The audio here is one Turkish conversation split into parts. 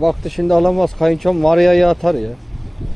Baktı şimdi alamaz. Kayınçom Maria'yı atar ya.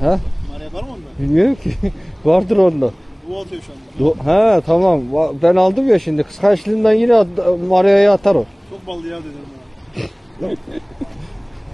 Ha? Maria var mı onda? Bilmiyorum ki. Vardır onda. Bu atıyor şu anda. Do- ha tamam. Va- Ben aldım ya şimdi. Kıskançlığından yine at- Maria'yı atar o. Çok ballı ya dedim.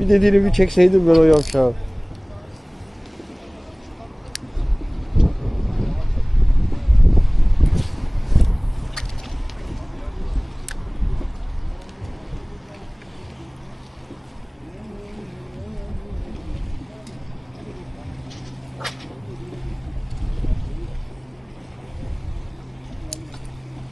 Bir dediğini bir çekseydim ben o yavşağı.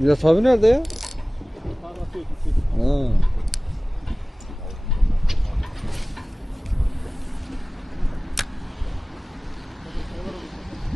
İlyas abi nerede ya?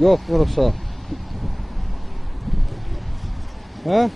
Yok moruk sağ ol. Ha?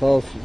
Sağ olsun.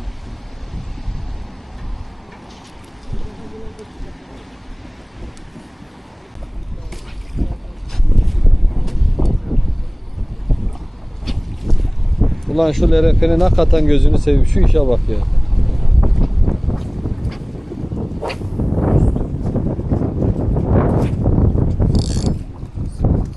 Ulan şu LRF'nin hakikaten gözünü seveyim. Şu işe bak ya.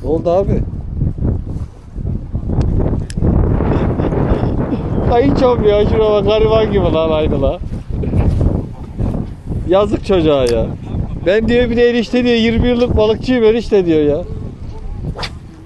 Ne oldu abi? Kayınçom ya şuna bak gariban gibi lan aynı la. Yazık çocuğa ya. Ben diyor bir de enişte diyor 20 yıllık balıkçıyım enişte diyor ya.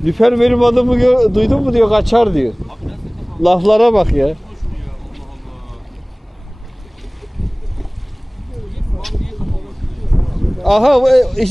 Lüfer benim adımı duydun mu diyor kaçar diyor. Laflara bak ya. Aha e,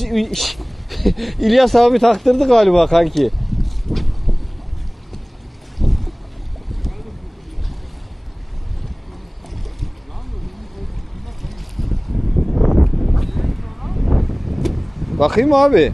İlyas abi taktırdı galiba kanki. Bakayım abi.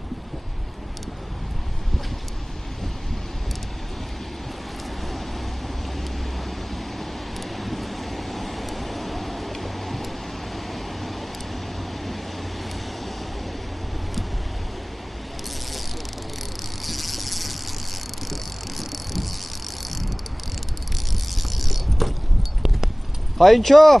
Kayınço.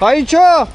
Kayınço.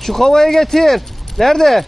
Şu kovayı getir. Nerede?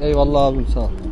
Eyvallah abim sağ ol.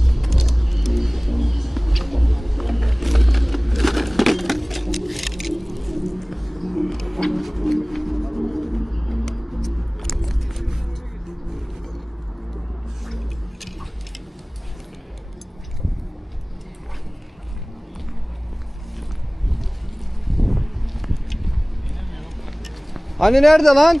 Hani nerede lan?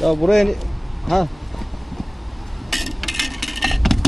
Ya buraya ha.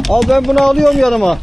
Al ben bunu alıyorum yanıma.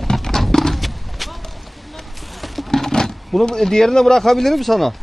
Bunu diğerine bırakabilirim sana.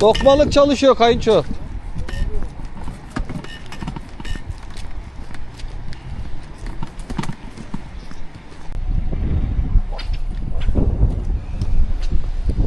Dokmalık çalışıyor kayınço.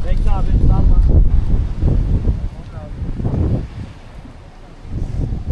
Bekle abi salma.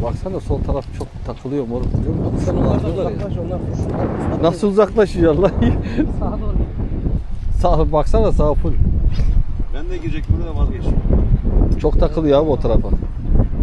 baksana sol taraf çok takılıyor moruk biliyor musun? Sen Şunu onlardan atıyorlar ya. uzaklaş onlar. Nasıl uzaklaşıyor Allah? Sağa doğru sağ baksana sağ full. Ben de girecektim burada vazgeçtim. Çok takılıyor abi o tarafa.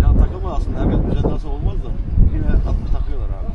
Ya takılma aslında. Hemen düzen nasıl olmaz da. Yine atlı takıyorlar abi.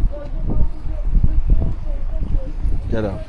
Gel abi.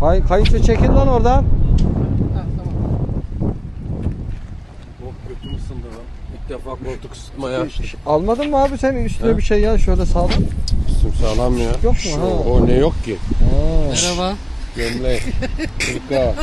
Hay kayınço çekil lan oradan. Koltuk ısıtma ya. Almadın mı abi sen üstüne He? bir şey ya şöyle sağlam. Üstüm sağlam ya. Yok mu? Şu- Ha. O ne yok ki? Ha. Merhaba. Gömlek. Hırka.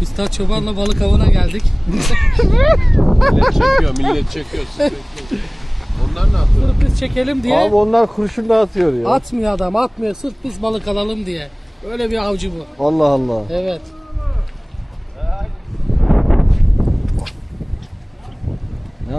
Biz ta çobanla balık avına geldik. Millet çekiyor, millet çekiyor. Onlar ne yapıyor? Sırf biz çekelim diye. Abi onlar kurşun atıyor ya. Atmıyor adam atmıyor sırf biz balık alalım diye. Öyle bir avcı bu. Allah Allah. Evet.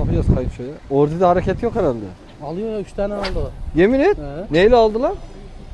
Ne yapacağız kayınçoya? Ordu'da hareket yok herhalde. Alıyor ya 3 tane aldı. Yemin et. He. Neyle aldılar?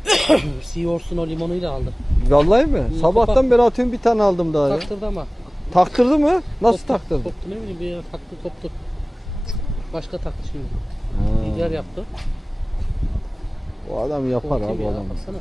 Seahorse'un o limonuyla aldı. Vallahi mi? Sabahtan beri atıyorum bir tane aldım daha ya. Taktırdı ama. Taktırdı mı? Nasıl Koptu, taktırdı? Koptu ne bileyim bir yer taktı koptu. Başka taktı şimdi. Lider yaptı. O adam yapar Korkayım abi ya, adam. baksana.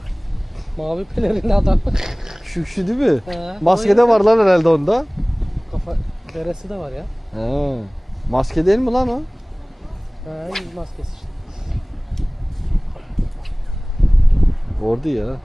Mavi pelerinli adam. Şu değil mi? He, Maskede o var lan herhalde onda. Kafa beresi de var ya. He. Maske değil mi lan o? Ha, yüz maskesi işte. Ordu ya.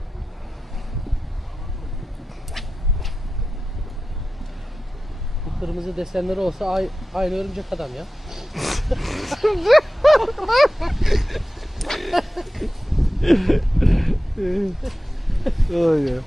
Bu kırmızı desenleri olsa ay- aynı örümcek adam ya. Oy ya.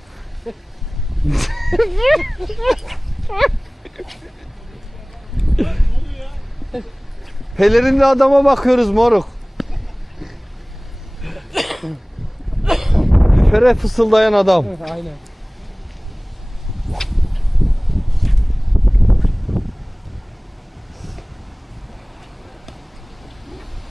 Pelerinli adama bakıyoruz moruk. Lüfere fısıldayan adam. Aynen.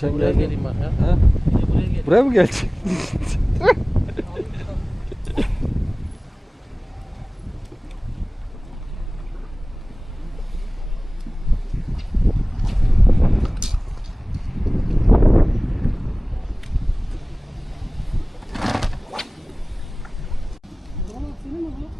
Sen Buraya gel. geleyim ben ya. Ha? Bir de buraya mı geleceksin?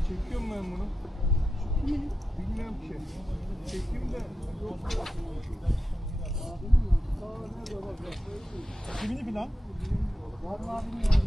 Çekiyorum ben bunu. Bilmiyorum ki. Çekeyim de. Kimini falan?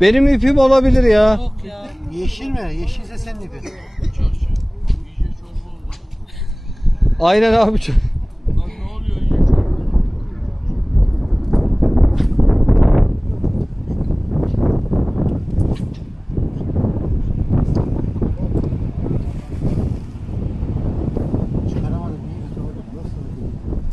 Benim ipim olabilir ya. Yok ya. Yeşil mi? Yeşilse senin ipin. Aynen abi.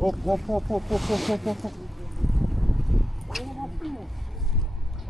Hop hop hop hop hop hop hop hop.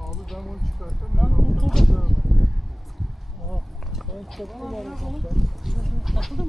Abi ben onu çıkartamıyorum. Takıldı mı?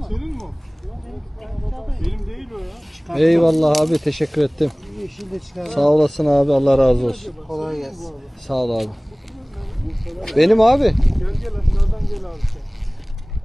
Senin mi o? Benim değil o ya. Eyvallah abi teşekkür ettim. Yeşil de çıkar. Sağ olasın abi Allah razı olsun. Kolay gelsin. Sağ ol abi. Benim abi. Gel gel aşağıdan gel abi sen.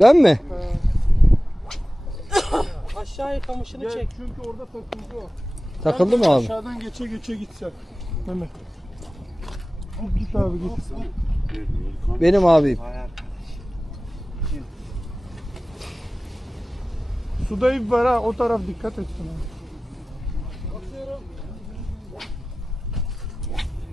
Ben mi? Aşağıya kamışını Gel çek. çünkü orada takıldı o. Takıldı mı abi? Aşağıdan geçe geçe gitsen. Mehmet. Git, abi git. Benim abim. Suda ip var ha o taraf dikkat etsin ha.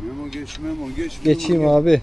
Memo geç Memo geç. Memo, Geçeyim gel. abi.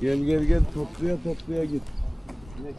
Gel gel gel topluya topluya git.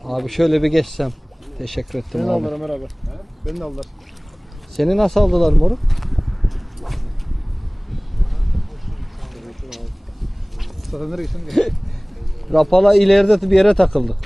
Abi şöyle bir geçsem. Teşekkür ettim Beni abi. alır Ömer abi. Beni de alır. Seni nasıl aldılar moruk? Rapala ileride bir yere takıldı.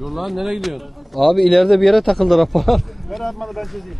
Dur lan nereye gidiyorsun? Abi ileride bir yere takıldı rapala. Ver abi bana ben çözeyim.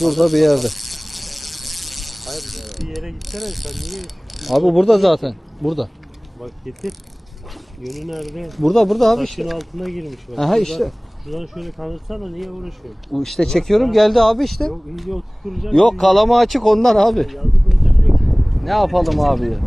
Burada bir yerde. Bir yere gitsene sen niye? Abi burada zaten. Burada. Bak getir. Yönü nerede? Burada burada abi Taşın işte. altına girmiş bak. Aha Şuradan- işte. Şuradan şöyle kanırsana niye uğraşıyorsun? Bu işte çekiyorum geldi abi işte. Yok iyice oturtturacağım. Yok kalama açık ondan abi. Yazık olacak. Ne yapalım abi ya?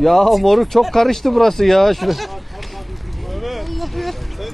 Ya moruk çok karıştı burası ya. Şurası.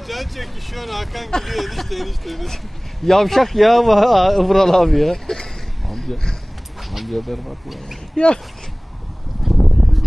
Sen can an Hakan gülüyor enişte enişte enişte. Yavşak ya bu- Vural abi ya. Amca. Amca berbat ya. Ya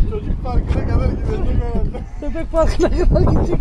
Çocuk parkına kadar gidecek herhalde. köpek parkına kadar gidecek.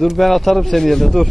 Dur ben atarım seni yerine dur.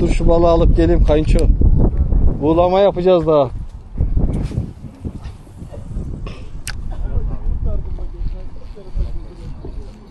Dur şu balığı alıp geleyim kayınço. Buğulama yapacağız daha.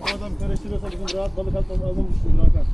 Bu adam karıştırıyorsa bizim rahat balık atmamız düşüyor Hakan.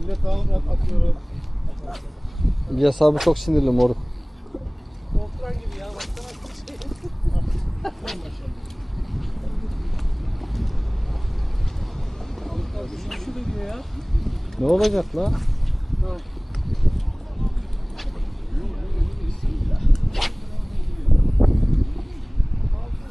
Millet balık at atıyor. İlyas abi çok sinirli moruk. Voltran gibi ya baksana. Şu da diyor ya. Ne olacak la?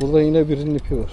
Burada yine birinin ipi var.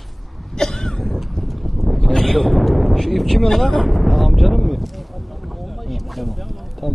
Kayınço. Şu ip kimin lan? Ha, amcanın mı? Hı, tamam. Tamam.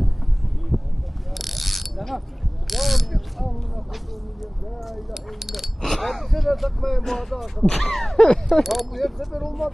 Bu her sefer olmaz.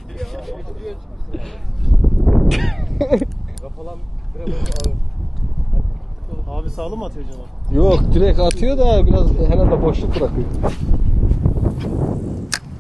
Abi sağlı mı atıyor acaba? Yok direkt atıyor da biraz herhalde boşluk bırakıyor.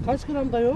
Kaç gram dayı o?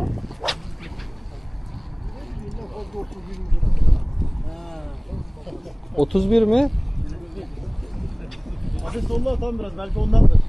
Ha. 31 mi? Abi sollu atalım biraz belki ondandır.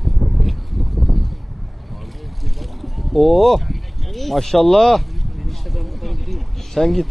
Oo. Maşallah. Sen git.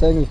Sen git.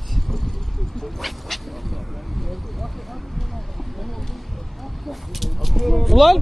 Ulan.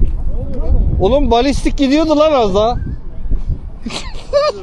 Oğlum balistik gidiyordu lan az daha.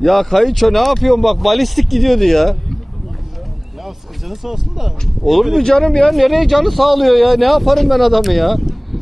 Ya kayınço ne yapıyorsun bak balistik gidiyordu ya. Ya canı sağ olsun da. Olur mu canım ya? Nereye canı sağlıyor ya? Ne yaparım ben adamı ya?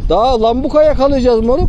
Daha lambuka yakalayacağız moruk.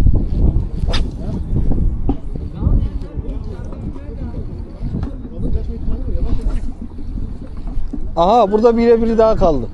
Aha burada bire biri daha kaldı.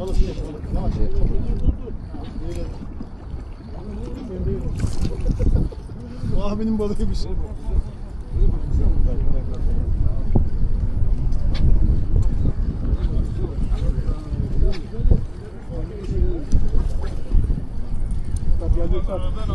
Balık geç balık. Yavaş. Bu abinin balığı bir şey.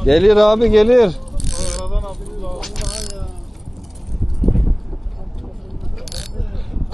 Gelir abi gelir.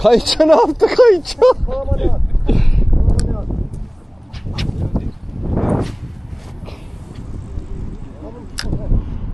Kayınço ne yaptı kayınço?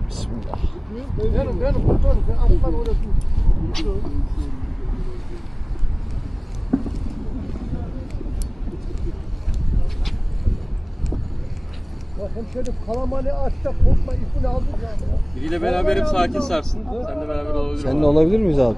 Bismillah. Benim benim kurtarım. Sen atlar oraya dur. Ya hem şöyle kalamanı açta korkma ipini aldık ya. Biriyle beraberim sakin sarsın. Sen de beraber olabilir. Seninle olabilir miyiz abi?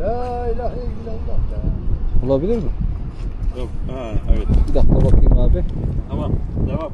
La ilahe illallah ya. Olabilir mi? Yok. Ha evet. Bir dakika bakayım abi. Tamam. Devam.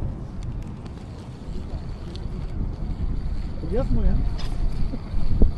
Yapma ya.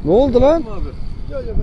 Ne oldu lan? Abi. Ya ya be.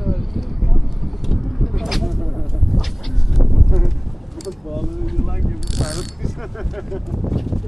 Bağlı yılan gibi sarılmış.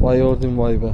Vay ordum vay be.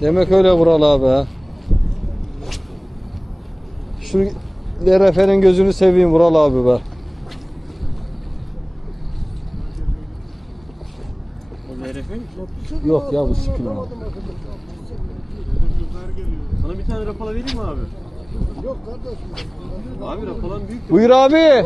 Demek öyle Vural abi ha. Şu LRF'nin gözünü seveyim Vural abi be. Yok ya bu spin abi. Sana bir tane rapala vereyim mi abi? Yok kardeşim. Abi rapalan büyük. Buyur abi.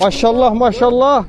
Maşallah maşallah.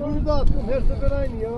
Buyur da attım her sefer aynı ya.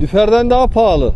Lüferden daha pahalı.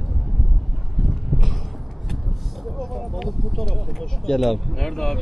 Balık bu tarafta başka. Gel abi. Nerede abi?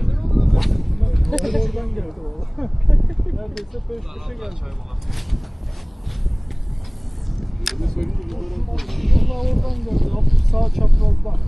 oradan geldi o. Neredeyse peş peşe geldi. Valla oradan geldi. Hafif sağ çaprazdan.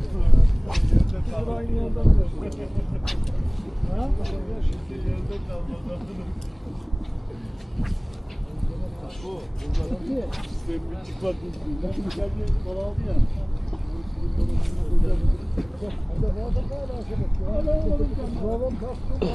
Aynı yerden geldi. Ha? Yerde kalmadı. Bu, burada bir çıkmak istiyor. Ben içeride bal aldı ya. Babam taktı.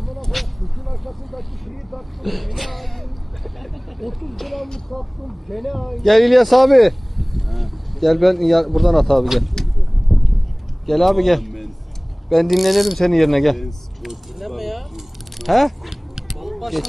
Amına koyayım, bütün arkasındaki şeyi taktım. Gene aynı. 30 gramlık taktım. Gene aynı. Gel İlyas abi. Gel ben ya, buradan at abi gel. Gel abi gel. Ben dinlenirim senin yerine gel. Dinleme ya. He? Balık başladı.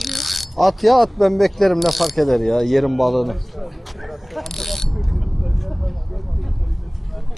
At ya at ben beklerim ne fark eder ya yerin balığını.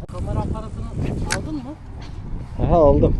Kamera aparatını aldın mı? Aha aldım.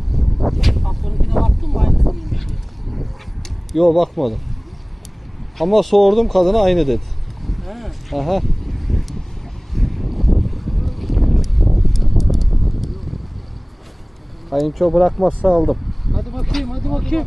Kaplanınkine baktın mı aynısı mıymış diye. Yo bakmadım. Ama sordum kadına aynı dedi. He. Aha. Kayınço bırakmazsa aldım. Hadi bakayım hadi bakayım.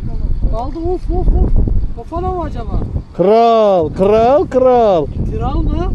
Kaldı of of of. Kafana mı acaba? Kral, kral, kral. Kral mı?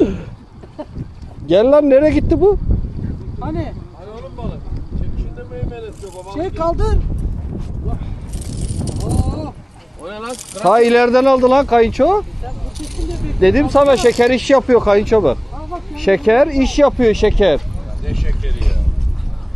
Gel lan nereye gitti bu? Hani? Hani oğlum balık. Çekişinde meymenet yok baba. Şey kaldır. O ne lan? Ta ileriden aldı lan kayınço. Dedim sana şeker iş yapıyor kayınço bak. Al bak ya. Şeker iş yapıyor şeker. Ne şekeri ya.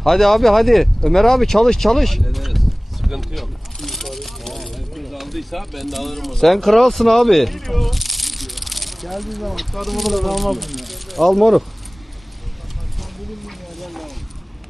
Hadi abi hadi. Ömer abi çalış çalış. Hallederiz. Sıkıntı yok. Herkes aldıysa ben de alırım o zaman. Sen kralsın abi. Geldiği zaman da. Al moruk.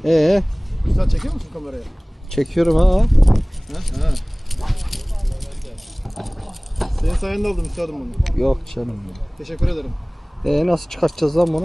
Ee, Sen çekiyor musun kamerayı? çekiyorum ha. Senin sayende aldım üstadım bunu. Yok canım. Teşekkür ederim. Ee nasıl çıkartacağız lan bunu?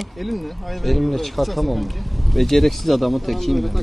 Aynı benim Elimle çıkartamam. Beceriksiz Tamam, tekiyim. ederim.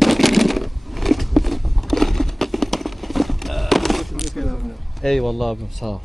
Eyvallah abim sağ ol.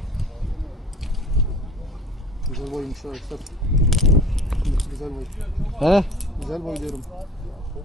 Güzel boymuş üstad. Güzel boy. He? Güzel boy diyorum.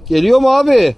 Geliyor mu abi?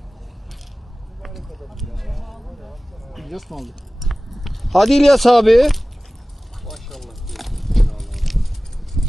İlyas mı aldı? Hadi İlyas abi.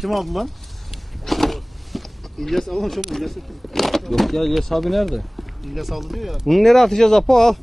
Kim aldı lan? İlyas alın çok İlyas. Yok ya İlyas abi nerede? İlyas aldı diyor ya. Bunu nereye atacağız Apo al.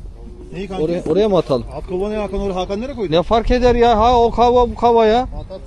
Neyi kanki? Oraya, oraya mı atalım? At kova ne Hakan oraya Hakan nereye koydu? Ne fark eder ya? Ha o kava bu kava ya. At at.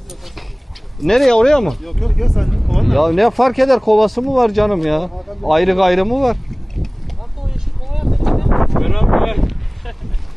Nereye oraya mı? Yok yok ya sen kovan ne? Ya ne fark eder? Kovası mı var canım ya? Ayrı gayrı mı var?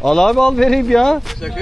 Al abi al vereyim ya. Şaka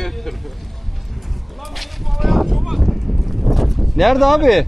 Nerede abi?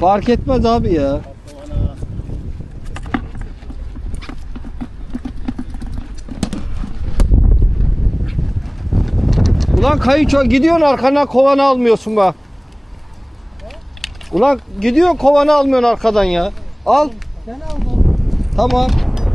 Fark etmez abi ya. Ulan kayınço gidiyorsun arkandan kovanı almıyorsun bak. Ulan gidiyor kovanı almıyorsun arkadan ya. Al. Tamam.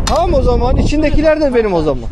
Tamam o zaman. içindekiler de benim o zaman.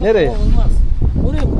Nereye? Olmaz. Oraya koy.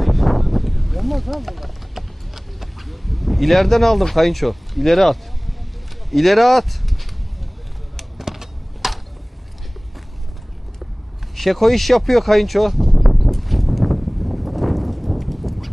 Olmaz ha burada. İleriden aldım kayınço. İleri at. İleri at. Şeko iş yapıyor kayınço.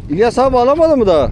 İlyas abi alamadı mı daha?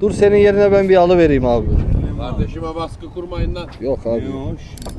Dur senin yerine ben bir alıvereyim abi. Kardeşime baskı kurmayın lan. Yok abi.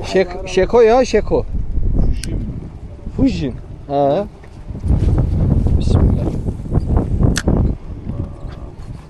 Şek, şeko ya şeko. Fujin. Ha. Bismillah.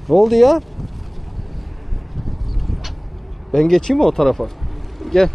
Ne oldu ya? Ben geçeyim mi o tarafa? Gel.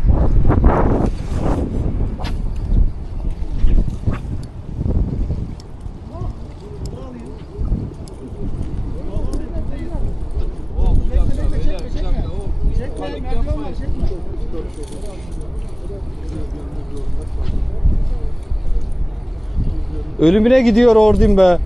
Ölümüne gidiyor ordin be.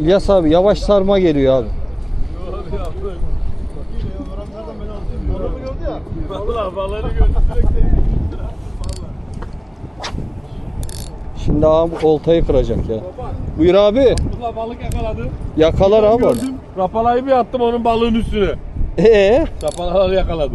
İlyas abi yavaş sarma geliyor abi. Valla balığını gördü sürekli. Şimdi ağam oltayı kıracak ya. Buyur abi. Valla balık yakaladı. Yakalar abi onu. Gördüm. Rapalayı bir attım onun balığın üstüne. Ee? Rapalaları yakaladı.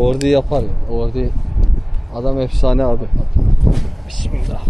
Ordu yapar ya. Ordu adam efsane abi. Bismillah.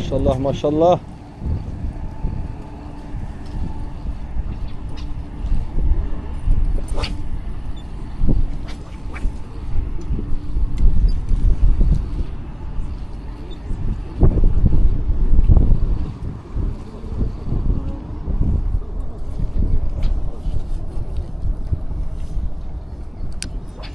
Maşallah maşallah.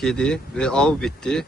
7 ve av bitti.